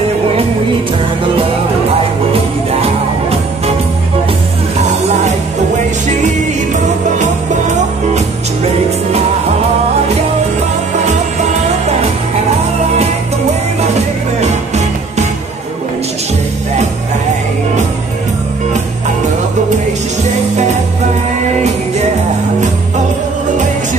it when we turn the love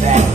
back.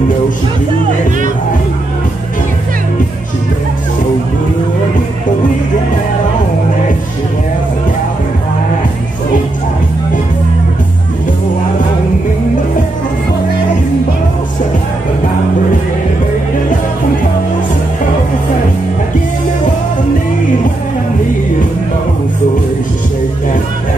know she do it right.